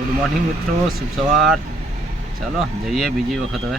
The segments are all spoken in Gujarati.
ગુડ મોર્નિંગ મિત્રો. શુભ સવાર. ચાલો, જઈએ બીજી વખત હવે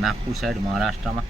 નાગપુર સાઈડ મહારાષ્ટ્રમાં.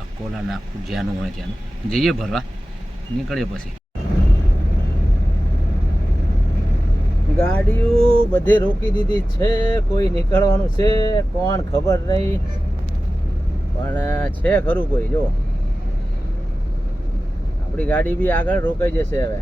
અકોલા, નાગપુર, જ્યાંનું હોય ત્યાંનું. જઈએ ભરવા નીકળીએ પછી. ગાડીઓ બધી રોકી દીધી છે. કોઈ નીકળવાનું છે? કોણ ખબર નહીં. પણ છે ખરું કોઈ. જો. આપણી ગાડી બી આગળ રોકાઈ જશે હવે.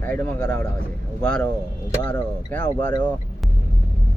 સાઈડમાં કરાવડાવે છે ઊભા રહો ઊભા રહો. ક્યાં ઊભા રહ્યો?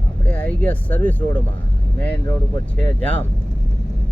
આપણે આવી ગયા સર્વિસ રોડમાં મેઇન રોડ ઉપર છે જામ.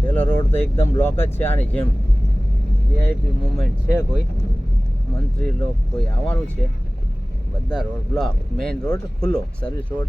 પેલો રોડ તો એકદમ બ્લોક જ છે આની જેમ. વીઆઈપી મુવમેન્ટ છે કોઈ. મંત્રી લોક કોઈ આવવાનું છે. બધા રોડ બ્લોક મેઇન રોડ ખુલ્લો. સર્વિસ રોડ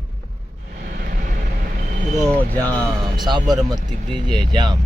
પૂરો જામ. સાબરમતી બ્રિજે જામ.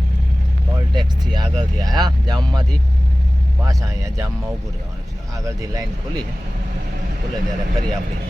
ટોલ ટેક્સથી આગળથી આવ્યા જામમાંથી. પાછા અહીંયા જામમાં ઊભું રહેવાનું છે. આગળથી લાઈન ખુલી છે. ખુલે ત્યારે ફરી આપણી.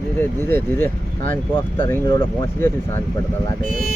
ધીરે ધીરે ધીરે. સાંજ પહોંચતા રિંગ રોડે પહોંચી જશું સાંજ પડતા લાગે એવું.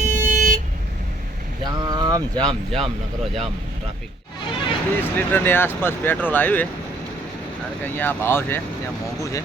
જામ જામ જામ નકરો જામ ટ્રાફિક ત્રીસ લીટરની આસપાસ પેટ્રોલ આવ્યું છે. કારણ કે અહીંયા ભાવ છે ત્યાં મોંઘું છે.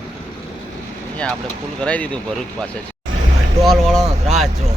અહીંયા આપણે ફૂલ કરાવી દીધું ભરૂચ પાસે છે ટોલ વાળાનો ત્રાસ જો.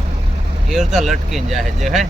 એ રીતે લટકીને જાય જે હે.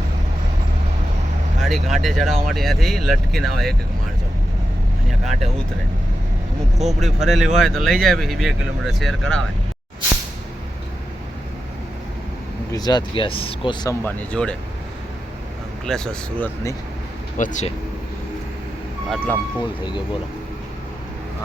ગાડી ઘાટે ચડાવવા માટે ત્યાંથી લટકીને આવે એક એક માણસો. અહીંયા ઘાટે ઉતરે. અમુક ખોપડી ફરેલી હોય તો લઈ જાય પછી બે કિલોમીટર શેર કરાવે. ગુજરાત ગેસ કોસંબાની જોડે અંકલેશ્વર સુરતની વચ્ચે આટલામાં ફૂલ થઈ ગયો, બોલો.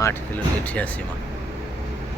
આઠ કિલો અઠ્યાસીમાં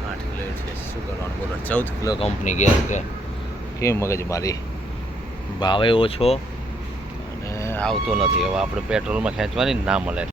આઠ કિલો અઠ્યાસી શું કરવાનું, બોલો. ચૌદ કિલો કંપની ગેસ કે કેવી મગજ મારી? ભાવે ઓછો અને આવતો નથી. હવે આપણે પેટ્રોલમાં ખેંચવાની ના મળે.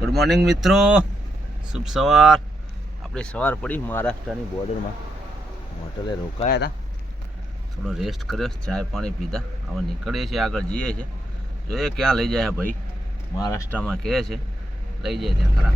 ગુડ મોર્નિંગ મિત્રો. શુભ સવાર. આપણે સવાર પડી મહારાષ્ટ્રની બોર્ડરમાં. હોટલે રોકાયા હતા. થોડો રેસ્ટ કર્યો, ચાય પાણી પીધા. હવે નીકળીએ છીએ, આગળ જઈએ છીએ. જોઈએ ક્યાં લઈ જાય ભાઈ. મહારાષ્ટ્રમાં કહે છે, લઈ જાય ત્યાં ખરા.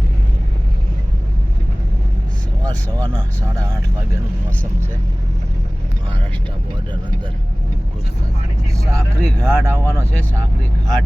સવાર સવારના સાડા આઠ વાગ્યાનું મોસમ છે. મહારાષ્ટ્ર બોર્ડર અંદર. સાકરી ઘાટ આવવાનો છે, સાકરી ઘાટ.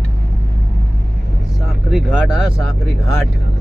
સાકરી ઘાટ આ સાકરી ઘાટ.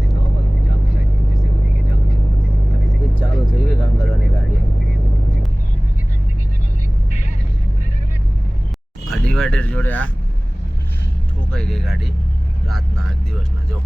ડિવાઈડર જોડે આ ઠોકાઈ ગઈ ગાડી. રાતના એક દિવસના, જો.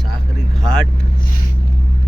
સાકરી ઘાટ.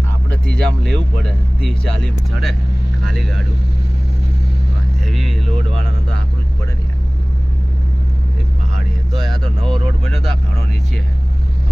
આપણે ત્રીજામ લેવું પડે. ત્રીસ ચાલીમ ચડે. ખાલી ગાડું. હેવી લોડવાળાને તો આકરું જ પડે ને યાર. એક પહાડી. તો આ તો નવો રોડ બન્યો તો આ ઘણો નીચે હે.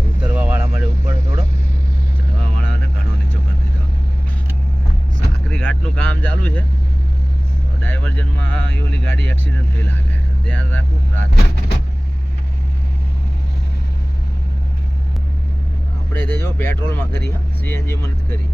ઉતરવા વાળા માટે ઉપર થોડો ચડવા વાળાને ઘણો નીચો કરી દીધો સાકરી ઘાટનું કામ ચાલુ છે ડાયવર્ઝનમાં એ ઓલી ગાડી એક્સિડન્ટ થઈ લાગે ધ્યાન રાખવું રાત્રે આપણે તે જો પેટ્રોલમાં કરી, હા, સીએનજીમાં નથી કરી.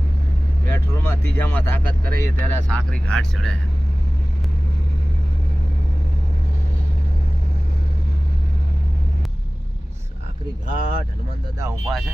પેટ્રોલમાં ત્રીજામાં તાકાત કરે ત્યારે આ સાકરી ઘાટ ચડે. સાકરી ઘાટ, હનુમાન દાદા ઊભા છે.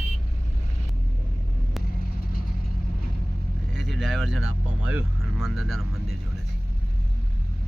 એથી ડાયવર્ઝન આપવામાં આવ્યું, હનુમાન દાદાના મંદિર જોડેથી.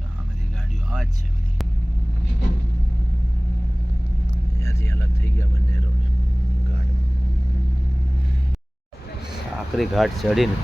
આ બધી ગાડીઓ આ જ છે બધી. અલગ થઈ ગયા બંને રોડ ઘાટ સાકરી ઘાટ ચડીને,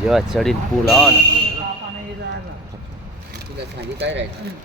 જેવા ચડીને પુલ આવે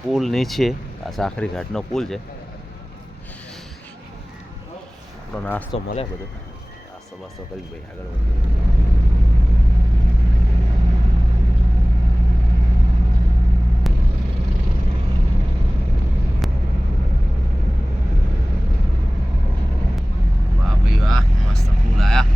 પુલ નીચે, આ સાખરી ઘાટનો પુલ છે. આપણો નાસ્તો મળે બધો. નાસ્તો બાસ્તો કરી ભાઈ આગળ વધીએ વાહ ભાઈ વાહ મસ્ત ફૂલ આયા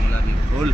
ગુલાબી ફૂલ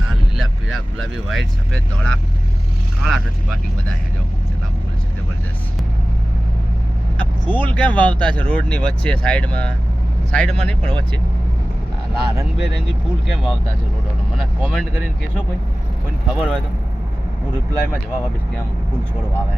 લાલ લીલા પીળા ગુલાબી વ્હાઈટ સફેદ ધોળા કાળા નથી બાકી બધા છે જો કેટલા ફૂલ છે જબરજસ્ત આ ફૂલ કેમ વાવતા છે રોડની વચ્ચે સાઈડમાં સાઈડમાં નહીં, પણ વચ્ચે. આ રંગબેરંગી ફૂલ કેમ વાવતા છે રોડોનો? મને કોમેન્ટ કરીને કહેશો કોઈ? કોઈને ખબર હોય તો. હું રિપ્લાયમાં જવાબ આપીશ કે આમ ફૂલ છોડ વાવે.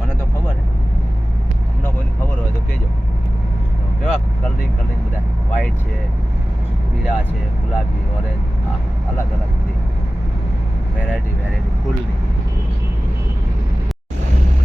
મને તો ખબર છે. તમને કોઈને ખબર હોય તો કહેજો. કેવા કલરિંગ કલરિંગ બધા. વ્હાઈટ છે, પીળા છે, ગુલાબી ઓરેન્જ હા, અલગ અલગ બધી. વેરાયટી વેરાયટી ફૂલની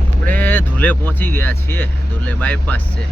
આપણે ધૂલે પહોંચી ગયા છીએ. ધૂલે બાયપાસ છે.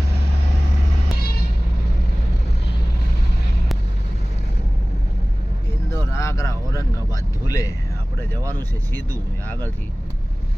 આગ્રા, ઔરંગાબાદ, ધુલે. આપણે જવાનું છે સીધું આગળથી,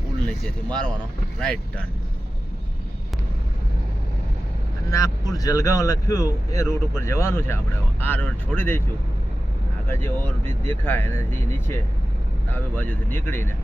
પુલ નીચેથી મારવાનો. રાઈટ ટર્ન નાગપુર જલગાંવ લખ્યું, એ રૂટ ઉપર જવાનું છે આપણે. આ રોડ છોડી દઈશું. આગળ જે ઓવરબ્રિજ દેખાય એનાથી નીચે. ડાબી બાજુથી નીકળીને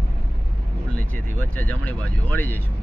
પુલ નીચેથી વચ્ચે જમણી બાજુ વળી જઈશું.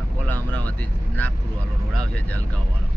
આ કોલા અમરાવતી નાગપુર વાળો રોડ આવશે જલગાંવ વાળો.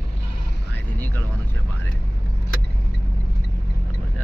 અહીંથી નીકળવાનું છે બારે.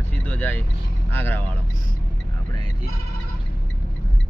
સીધો જાય આગ્રા વાળો. આપણે અહીંથી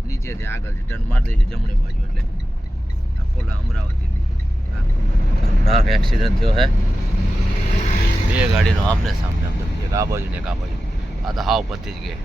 નીચેથી આગળ ટર્ન મારી દઈશું જમણી બાજુ એટલે. આ કોલા અમરાવતીથી. નાક એક્સિડન્ટ થયો હે. બે ગાડીનો આમને સામને આમ એક આ બાજુ ને એક આ બાજુ. આ તો હાવ પતી જ ગઈ.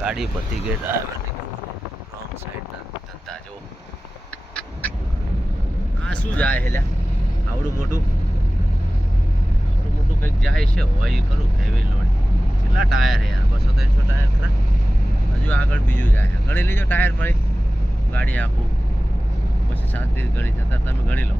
ગાડી પતી ગઈ રોંગ સાઈડ ધંધા જો આ શું જાય હેલ્યા આવડું મોટું? આવડું મોટું કંઈક જાય છે? હોય ખરું હેવી લોડ કેટલા ટાયર હે યાર? બસો ત્રણસો ટાયર ખરા? હજુ આગળ બીજું જાય ગણી લેજો ટાયર મળી ગાડી આખું. પછી શાંતિ ગણી. જતા તમે ગણી લો.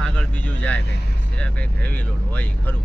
આગળ બીજું જાય કંઈક. છે કંઈક હેવી લોડ હોય ખરું.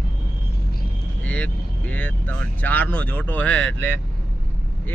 એક, બે, ત્રણ, ચારનો જોટો છે એટલે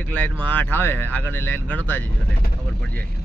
એક લાઈનમાં આઠ આવે, આગળની લાઈન ગણતા જજો એટલે ખબર પડી જાય.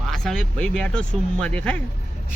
પાછળ એક ભાઈ બેઠો સુમમાં દેખાય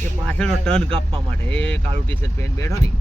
એ પાછળનો ટર્ન કાપવા માટે. એ કાળું ટી શર્ટ પહેરીને બેઠો નહીં.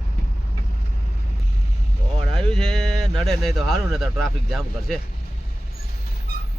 બોર્ડ આવ્યું છે, નડે નહીં તો સારું ને તો ટ્રાફિક જામ કરશે.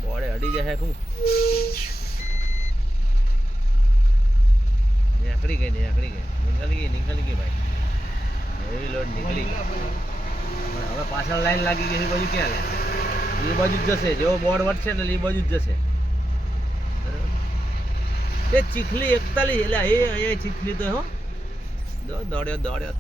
બોર્ડે અડી જાય શું? નીકળી ગઈ નીકળી ગઈ. નીકળી ગઈ નીકળી ગઈ ભાઈ. એવી લોડ નીકળી ગઈ. હવે પાછળ લાઈન લાગી ગઈ પછી ક્યાં લે એ બાજુ જ જશે. જેવો બોર્ડ વટશે ને એ બાજુ જ જશે. એ ચીખલી એકતાલીસ, એટલે એ અહીંયા ચીખલી તો હો. દોડ્યો દોડ્યો.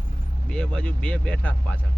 બે બાજુ બે બેઠા પાછળ.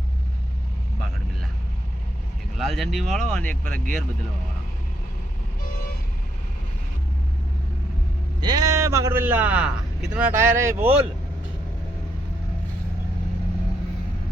બાગડ બિલ્લા એક લાલ ઝંડી વાળો અને એક પેલા ગેર બદલવા વાળો. એ બાગડ બિલ્લા કેટલા ટાયર હે? બોલ.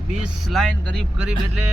બીસ લાઈન કરીબ કરીબ એટલે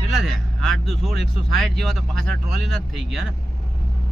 કેટલા થયા? આઠ દુ સોળ, એકસો સાઠ જેવા તો પાછળ ટ્રોલી જ થઈ ગયા ને.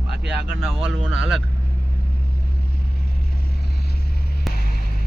બાકી આગળના વોલ્વોના અલગ.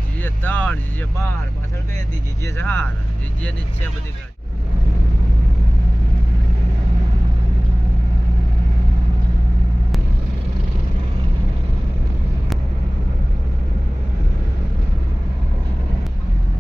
જીજે ત્રણ જીજે બાર, પાછળ કઈ હતી? જીજે ચાર જીજે ની છે બધી ગાડી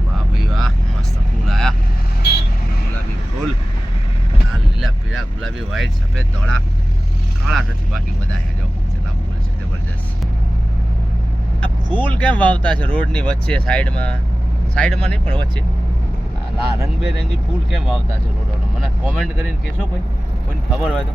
વાહ ભાઈ વાહ મસ્ત ફૂલ આયા ગુલાબી ફૂલ લાલ લીલા પીળા ગુલાબી વ્હાઈટ સફેદ ધોળા, કાળા નથી, બાકી બધા હે જો કેટલા ફૂલ છે જબરજસ્ત. આ ફૂલ કેમ વાવતા છે રોડની વચ્ચે, સાઈડમાં? સાઈડમાં નહીં, પણ વચ્ચે. આ રંગબેરંગી ફૂલ કેમ વાવતા છે રોડ મને કોમેન્ટ કરીને કહેશો ભાઈ કોઈને ખબર હોય તો.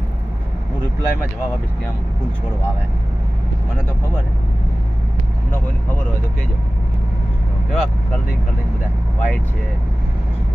હું રિપ્લાયમાં જવાબ આપીશ કે આમ ફૂલ છોડ વાવે. મને તો ખબર હે તમને કોઈને ખબર હોય તો કહેજો. કેવા? કલરિંગ કલરિંગ બધા. વ્હાઈટ છે,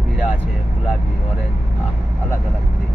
પીળા છે, ગુલાબી ઓરેન્જ હા, અલગ અલગ બધી.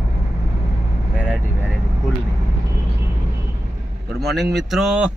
વેરાયટી વેરાયટી ફૂલની ગુડ મોર્નિંગ મિત્રો.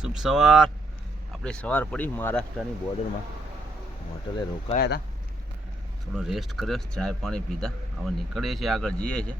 શુભ સવાર. આપણી સવાર પડી મહારાષ્ટ્રની બોર્ડરમાં હોટલે રોકાયા હતા. થોડો રેસ્ટ કર્યો, ચાય પાણી પીધા. હવે નીકળીએ છીએ, આગળ જઈએ છીએ.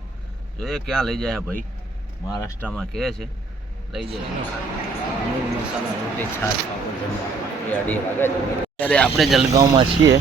જોઈએ ક્યાં લઈ જાય ભાઈ. મહારાષ્ટ્રમાં કહે છે, લઈ જાય. આપણે જલગાંવમાં છીએ.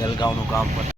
જલગાંવનું કામ પર